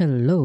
Hello,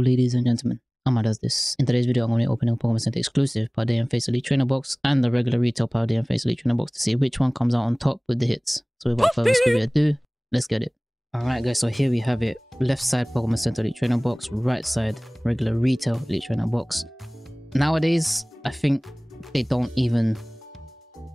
ladies and gentlemen. Amma does this. In today's video, I'm going to be opening a Pokemon Center exclusive Paldean Fates Elite Trainer Box and the regular retail Paldean Fates Elite Trainer Box to see which one comes out on top with the hits. So without further ado, let's get it. Alright guys, so here we have it. Left side Pokemon Center Elite Trainer Box, right side regular retail Elite Trainer Box. Nowadays, I think they don't even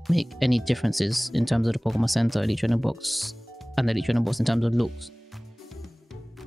make any differences in terms of the Pokemon Center Elite Trainer Box and the Elite Trainer Box in terms of looks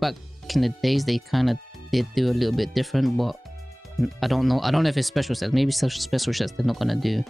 back in the days they kind of did do a little bit different but i don't know i don't know if it's special sets. Maybe special sets they're not gonna do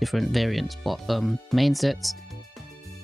different variants but um main sets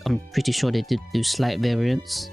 i'm pretty sure they did do slight variants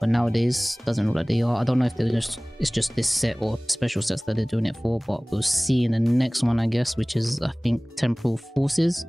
but nowadays doesn't look like they are. I don't know if they're just it's just this set or special sets that they're doing it for but we'll see in the next one i guess which is i think temporal forces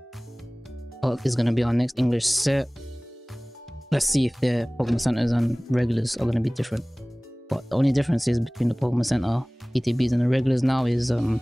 oh, is going to be our next english set. Let's see if their pokemon centers and regulars are going to be different but the only difference is between the Pokemon Center ETBs and the regulars now is um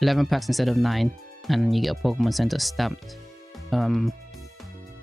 11 packs instead of 9 and you get a Pokemon Center stamped um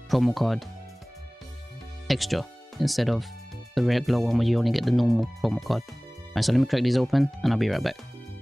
promo card extra instead of the regular one where you only get the normal promo card. Alright, so let me crack these open and I'll be right back.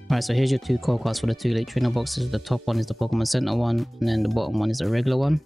Alright, so here's your two core cards for the two Elite Trainer boxes. The top one is the Pokemon Center one and then the bottom one is the regular one.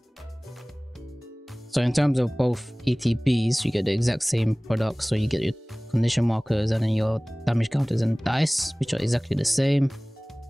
So in terms of both ETBs, you get the exact same product. So you get your condition markers and then your damage counters and dice, which are exactly the same.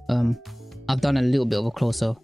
Um, I've done a little bit of a closer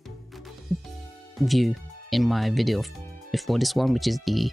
view in my video before this one, which is the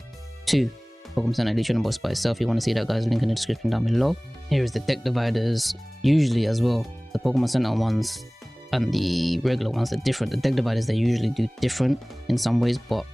two Pokemon Center Elite box by itself. If you want to see that, guys, link in the description down below. Here is the deck dividers. Usually as well, the Pokemon Center ones and the regular ones are different. The deck dividers, they usually do different in some ways, but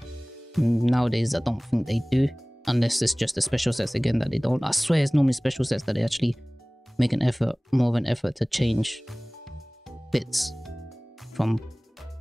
nowadays I don't think they do unless it's just the special sets again that they don't. I swear it's normally special sets that they actually make an effort, more of an effort to change bits from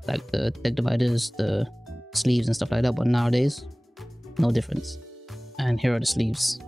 like the deck dividers, the sleeves and stuff like that. But nowadays, no difference. And here are the sleeves.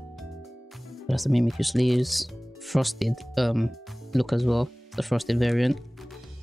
That's the Mimikyu sleeves. Frosted um, look as well, the frosted variant.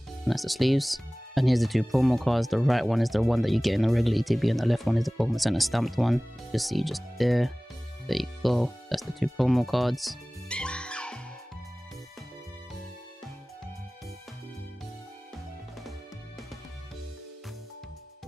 And that's the sleeves. And here's the two promo cards. The right one is the one that you get in the regular ETB and the left one is the Pokemon Center stamped one. Just see just there. There you go. That's the two promo cards.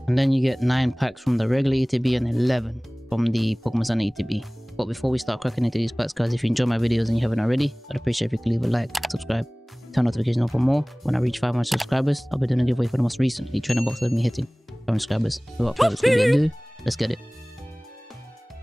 And then you get 9 packs from the regular ETB and 11 from the Pokemon Center ETB. But before we start cracking into these packs guys, if you enjoy my videos and you haven't already, I'd appreciate if you could leave a like, subscribe, turn notifications on for more. When I reach 500 subscribers, I'll be doing a giveaway for the most recent Elite Trainer box of me hitting 500 subscribers. Without further ado, let's get it.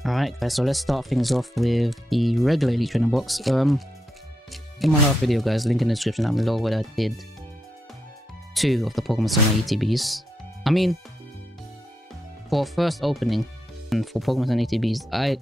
Alright guys, so let's start things off with the regular Elite Trainer box. Um, in my last video guys, link in the description down below where I did two of the Pokemon Center ETBs. I mean, for first opening and for Pokemon Center ETBs, I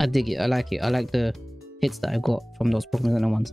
I dig it, I like it. I like the hits that I got from those Pokemon Center ones.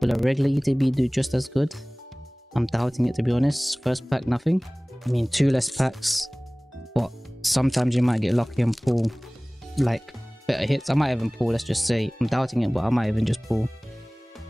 Will a regular ETB do just as good? I'm doubting it to be honest. First pack, nothing. I mean, two less packs, but sometimes you might get lucky and pull like better hits. I might even pull, let's just say, I'm doubting it, but I might even just pull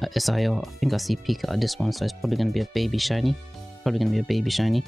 a SIR. I think I see Pika at this one, so it's probably going to be a baby shiny. Probably going to be a baby shiny.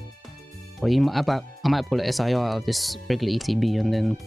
Or you might, I, might pull a SIR out of this regular ETB and then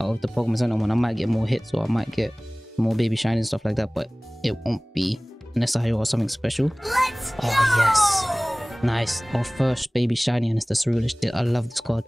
out of the Pokemon Center one, I might get more hits or I might get more baby shiny and stuff like that, but it won't be unless I or something special. Let's oh, go! yes. Nice. Our first baby shiny and it's the Ceruledge. I love this card.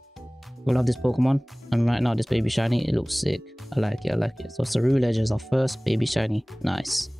I love this Pokemon. And right now this baby shiny, it looks sick. I like it, I like it. So Ceruledge is our first baby shiny. Nice.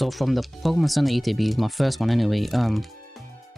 So from the Pokemon Center ETB, my first one anyway, um,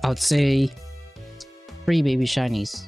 I would say three baby shinies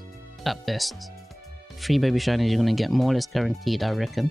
at best. Three baby shinies you're gonna get more or less guaranteed I reckon.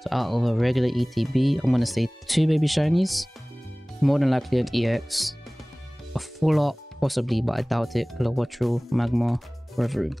So out of a regular ETB I'm gonna say two baby shinies more than likely an EX a full art possibly but I doubt it. Kilowattrel, Magma, Revavroom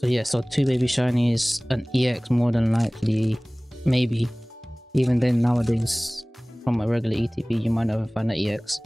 so yeah so two baby shinies an EX more than likely maybe. Even then nowadays from a regular ETB you might never find an EX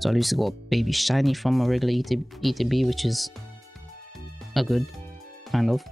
so at least you got a baby shiny from a regular ETB, which is a good kind of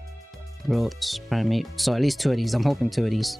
Roach, Primeape. So at least two of these. I'm hoping two of these.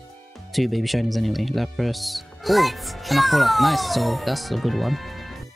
Two baby shinies anyway. Lapras. Oh, and a full art. Nice. So that's a good one.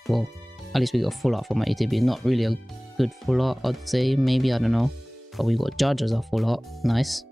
Well, at least we got full art for my ETB. Not really a good full art, I'd say. Maybe, I don't know. But we got Judge as our full art. Nice.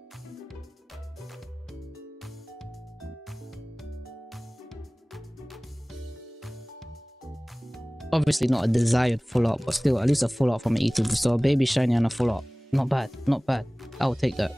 Obviously not a desired full art, but still at least a full art from an ETB. So a baby shiny and a full art. Not bad, not bad. I'll take that.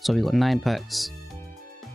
So we got nine packs.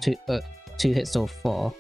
Two uh, two hits so far.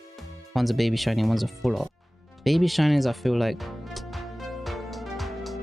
One's a baby shiny, one's a full art. Baby shinies I feel like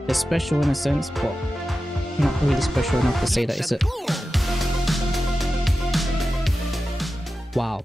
they're special in a sense, but not really special enough to say that it's a Wow.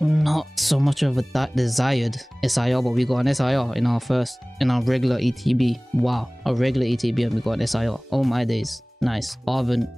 Not so much of a desired SIR, but we got an SIR in our first, in our regular ETB. Wow, a regular ETB and we got an SIR. Oh my days. Nice. Arven.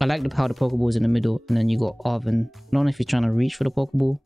I like the how the Pokeball is in the middle and then you got Arven. I don't know if you're trying to reach for the Pokeball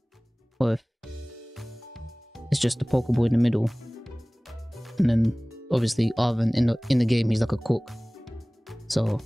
or if it's just the Pokeball in the middle. And then obviously Arven in the in the game he's like a cook. So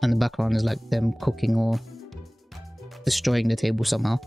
and the background is like them cooking or destroying the table somehow.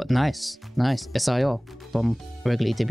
But nice, nice. SIR from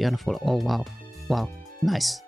and full. Oh wow. Wow. Nice.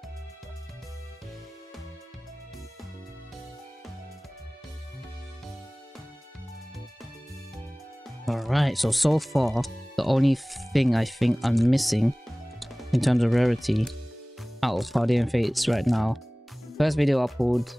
Alright, so so far the only thing I think I'm missing in terms of rarity out of Paldean Fates right now. First video I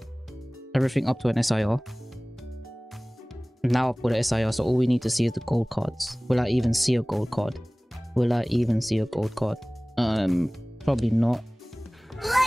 everything up to an SIR. Now I put an SIR, so all we need to see is the gold cards. Will I even see a gold card? Will I even see a gold card? Um, probably not.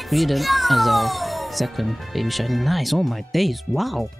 Freedom as our second baby shiny. Nice, oh my days, wow.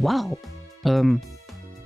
Wow. Um,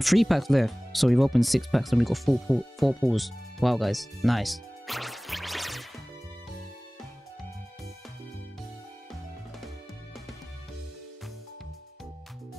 three packs left. So we've opened six packs and we got four four pulls. Wow guys, nice.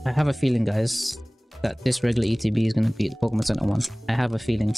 I have a feeling, guys, that this regular ETB is going to beat the Pokemon Center one. I have a feeling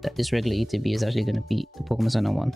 that this regular ETB is actually going to beat the Pokemon Center one.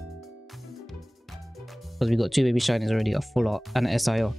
Because we got two baby shinies already, a full art and an SIR.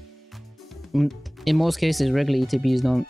Mm, in most cases, regular ETBs don't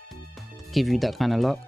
give you that kind of luck.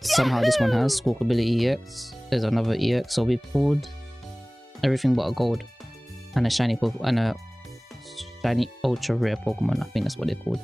Somehow this one has Squawkabilly EX. There's another EX. So we pulled everything but a gold and a shiny Pokemon and a shiny ultra rare Pokemon. I think that's what they're called.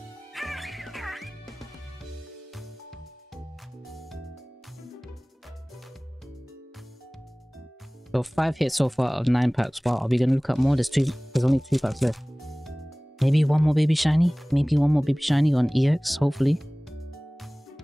So five hits so far of nine packs. Wow, are we gonna look at more? There's two. There's only two packs left. Maybe one more baby shiny. Maybe one more baby shiny on EX. Hopefully,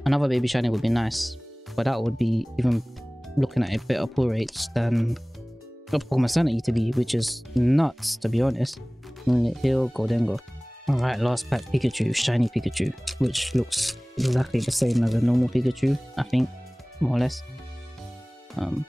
another baby shiny would be nice. But that would be even looking at a better pull rates than Pokemon Center ETB, which is nuts to be honest. Moonlit Hill, Gholdengo. Alright, last pack Pikachu, shiny Pikachu, which looks exactly the same as a normal Pikachu, I think, more or less. Um,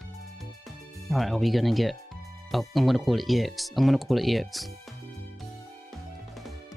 Alright, are we gonna get... Oh, I'm gonna call it EX. I'm gonna call it EX.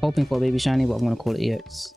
Hoping for a baby shiny, but I'm gonna call it EX.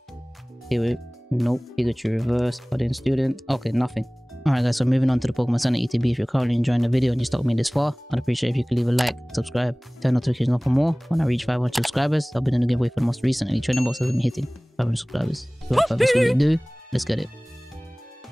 Here we... Nope, Pikachu reverse, but in student. Okay, nothing. Alright guys, so moving on to the Pokemon Center ETB. If you're currently enjoying the video and you stuck me this far, I'd appreciate if you could leave a like, subscribe, turn notifications on for more. When I reach 500 subscribers, I'll be doing a giveaway for the most recent elite trainer box has been hitting 500 subscribers. Without further ado, let's get it.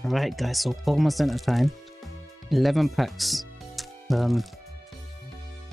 Alright guys, so Pokemon Center time. 11 packs um,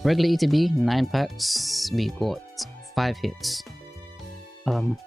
regular ETB, 9 packs. We got 5 hits. Um,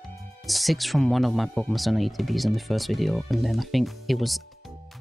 6 from one of my Pokemon Center ETBs in the first video. And then I think it was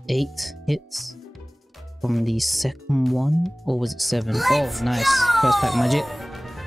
8 hits from the second one. Or was it 7? Oh, nice. First pack magic.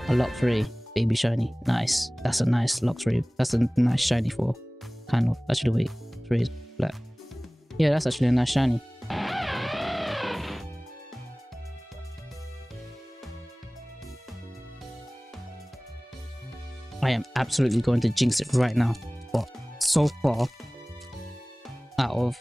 A lock 3. Baby shiny. Nice. That's a nice lock 3. That's a nice shiny for kind of. Actually, wait. 3 is black. Yeah, that's actually a nice shiny. I am absolutely going to jinx it right now. But so far, out of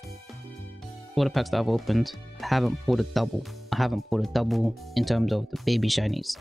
all the packs that I've opened, I haven't pulled a double. I haven't pulled a double in terms of the baby shinies.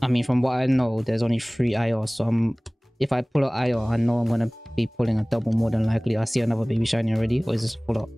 I mean, from what I know, there's only three IR, so I'm, if I pull an IR, I know I'm going to be pulling a double more than likely. I see another baby shiny already, or is this full up?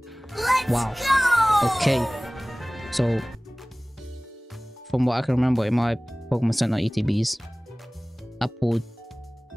Wow. Okay. So, from what I can remember in my Pokemon Center ETBs, I pulled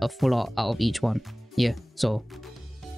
a full art out of each one. Yeah, so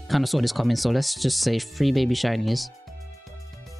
kind of saw this coming. So let's just say three baby shinies,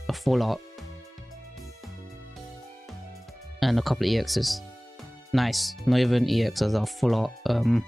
a full art, and a couple of EXs. Nice. Not even EXs are full art. Um,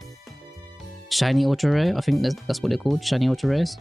shiny ultra rare. I think that's, that's what they're called. Shiny ultra rares.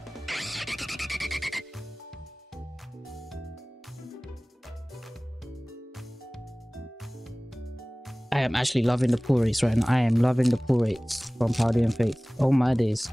Am actually loving the pull rates right now. I am loving the pull rates from Paldean Fates. Oh my days.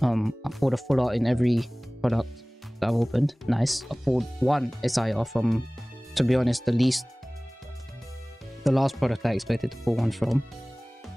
Um, I pulled a full art in every product that I've opened. Nice. I pulled one SIR from, to be honest, the least, the last product I expected to pull one from.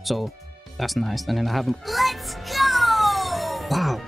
So that's nice. And then I haven't. Let's go! Wow.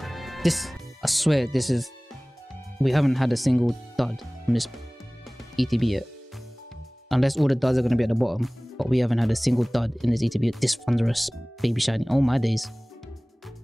This, I swear, this is, we haven't had a single dud from this ETB yet. Unless all the duds are going to be at the bottom. But we haven't had a single dud in this ETB. This Thunderous Baby Shiny. Oh my days.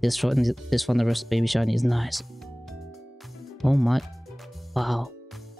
This, this Thunderous Baby Shiny is nice. Oh my. Wow.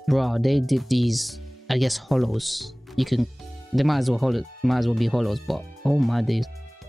Bro, they did these, I guess, hollows. You can, they might as well hollow, might as well be hollows, but oh my days.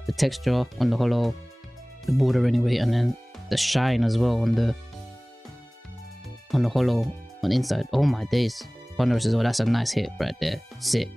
The texture on the hollow, the border anyway, and then the shine as well on the, on the hollow on the inside. Oh my days. Thunderous as well. That's a nice hit right there. Sick.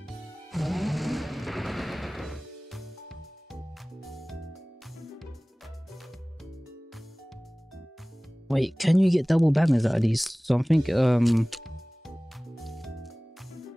Wait, can you get double bangers out of these? So I think um,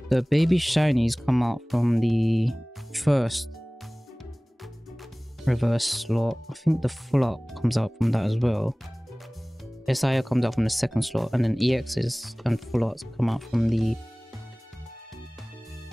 the baby shinies come out from the first reverse slot. I think the full art comes out from that as well. SIR comes out from the second slot, and then EXs and full arts come out from the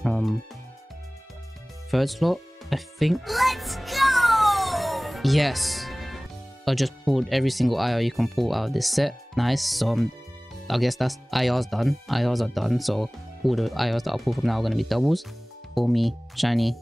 um third slot. I think. Let's go! Yes. I just pulled every single IR you can pull out of this set. Nice. So I'm, I guess that's IR's done. IRs are done. So all the IRs that I pull from now are going to be doubles. For me, shiny.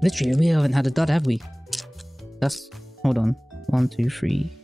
Literally, we haven't had a dud, have we? That's, hold on. One, two, three,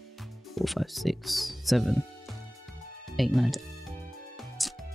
four, five, six, seven, eight, nine, ten.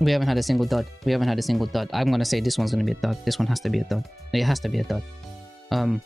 We haven't had a single dud. We haven't had a single dud. I'm gonna say this one's gonna be a dud. This one has to be a dud. It has to be a dud. Um,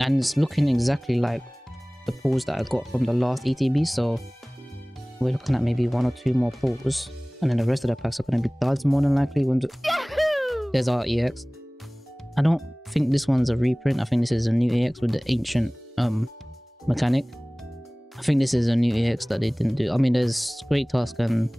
and it's looking exactly like the pulls that I got from the last ETB. So we're looking at maybe one or two more pulls, and then the rest of the packs are gonna be duds more than likely. When there's our EX. I don't think this one's a reprint. I think this is a new EX with the ancient um mechanic. I think this is a new EX that they didn't do. I mean, there's Great Tusk and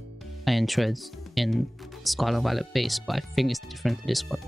Iron Treads in Scarlet Violet base, but I think it's different to this one.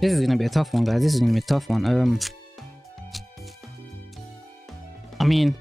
This is gonna be a tough one, guys. This is gonna be a tough one. Um, I mean,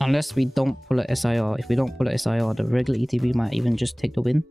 unless we don't pull a SIR, if we don't pull a SIR, the regular ETB might even just take the win.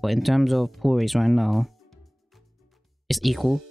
But in terms of pull rates right now, it's equal.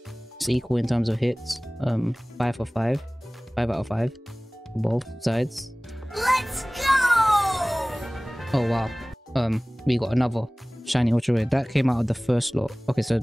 It's equal in terms of hits. Um, five for five, five out of five, both sides. Let's go! Oh wow. Um, we got another shiny ultra rare that came out of the first lot. Okay, so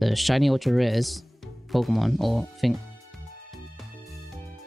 the shiny ultra rares Pokemon, or I think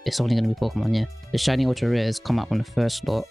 it's only gonna be Pokemon. Yeah, the shiny ultra rares come out from the first lot.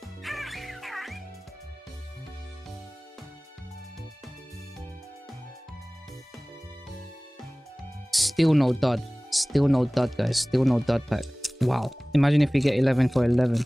Still no dud. Still no dud, guys. Still no dud pack. Wow. Imagine if we get 11 for 11.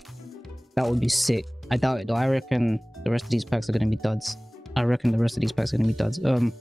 That would be sick. I doubt it though. I reckon the rest of these packs are going to be duds. I reckon the rest of these packs are going to be duds. Um,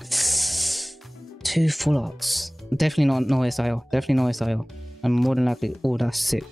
Two full arts. Definitely not no SIO. Definitely no SIO. And more than likely, oh, that's sick.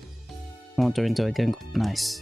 Wander into again. Nice.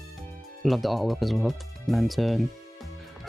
Love the artwork as well. Lantern.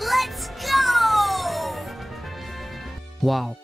Let's go! Wow.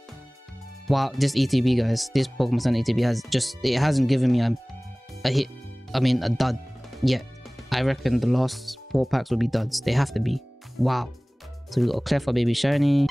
Wow, this ETB guys, this Pokemon Center ETB has just it hasn't given me a, a hit I mean a dud yet. I reckon the last four packs will be duds. They have to be. Wow. So we got Cleffa Baby Shiny.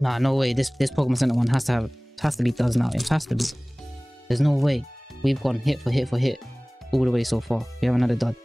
Nah, no way. This this Pokemon Center one has to have has to be duds now. It has to be. There's no way. We've gone hit for hit for hit all the way so far. We haven't had a dud.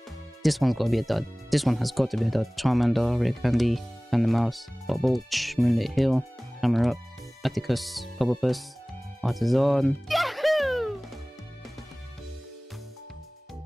This one's got to be a dud. This one has got to be a dud. Charmander, Rare Candy, and the Mouse, Bulch, Moonlit Hill, Hammer Up, Atticus, Cobblepus, Artisan. Yahoo!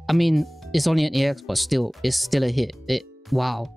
I mean, it's only an EX, but still, it's still a hit. It wow.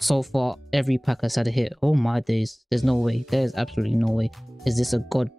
So far, every pack has had a hit. Oh my days. There's no way. There's absolutely no way. Is this a god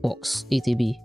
box ETB?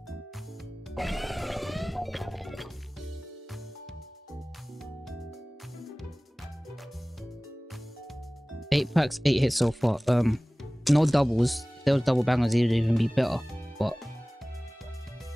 Eight packs, eight hits so far. Um, no doubles. If there was double bangers, it'd even be better. But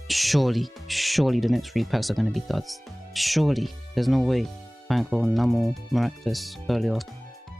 surely, surely the next three packs are gonna be duds. Surely, there's no way. Panko, Namo, Miraculous, Earlier,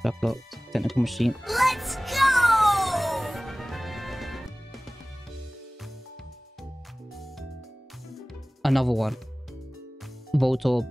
Blacklock, Technical Machine. Let's go! Another one. Voltorb.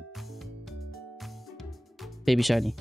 Baby Shiny.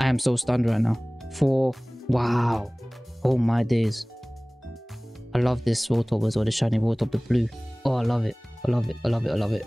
I am so stunned right now. Four. Wow. Oh my days. I love this water as well, the shiny water, the blue. Oh, I love it. I love it. I love it. I love it.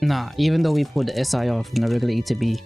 Nah, even though we put the SIR from the regular ETB,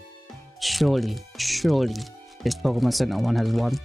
surely, surely this Pokemon Center one has won.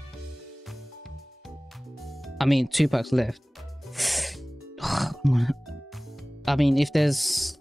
I mean, two packs left. Oh, I mean, if there's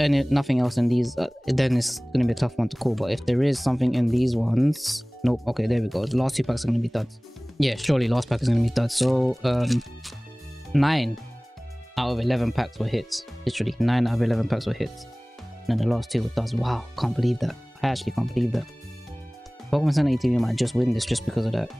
any nothing else in these, uh, then it's gonna be a tough one to call. But if there is something in these ones, nope. Okay, there we go. The last two packs are gonna be duds. Yeah, surely last pack is gonna be duds. So um, nine out of eleven packs were hits. Literally, nine out of eleven packs were hits. And then the last two were duds. Wow, can't believe that. I actually can't believe that. Pokemon Center ETB might just win this just because of that.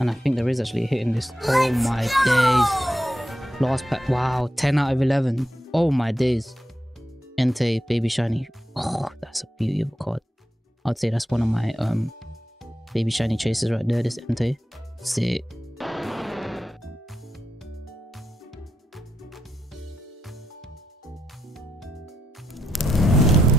And I think there is actually a hit in this. Oh my days. Last pack. Wow, 10 out of 11. Oh my days. Entei, Baby Shiny. Oh, that's a beautiful card. I'd say that's one of my um Baby Shiny chases right there, this Entei. Sick.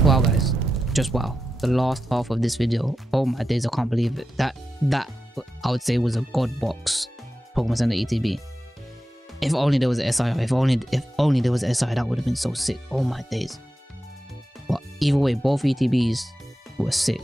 Wow guys, just wow. The last half of this video, oh my days, I can't believe it. That, that I would say was a god box Pokemon Center ETB. If only there was a SI, if only if only there was a SI, that would have been so sick. Oh my days. But either way, both ETBs were sick.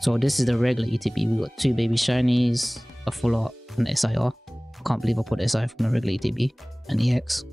So this is the regular ETB. We got two baby shinies, a full art, and an SIR. I can't believe I put SI from the regular ETB and EX.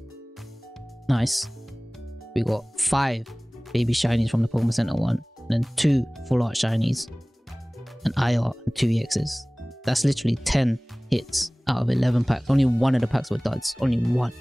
Nice. We got five baby shinies from the Pokemon Center one, and then two full art shinies, an IR and two EXs. That's literally 10 hits out of 11 packs. Only one of the packs were duds. Only one.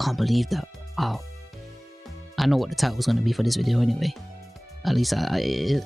Can't believe that. Wow. I know what the title is going to be for this video anyway. At least I, I,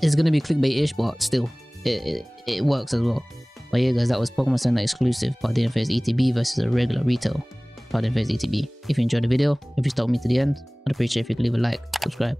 it's going to be clickbait-ish, but still, it, it, it works as well. But yeah guys, that was Pokemon Center exclusive Paldean Fates ETB versus a regular retail Paldean Fates ETB. If you enjoyed the video, if you stuck with me to the end, I'd appreciate if you could leave a like, subscribe,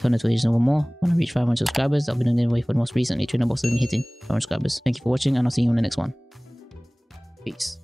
turn notifications on for more. When I reach 500 subscribers, I'll be doing the giveaway for the most recently trainer boxes and hitting 500 subscribers. Thank you for watching and I'll see you on the next one. Peace.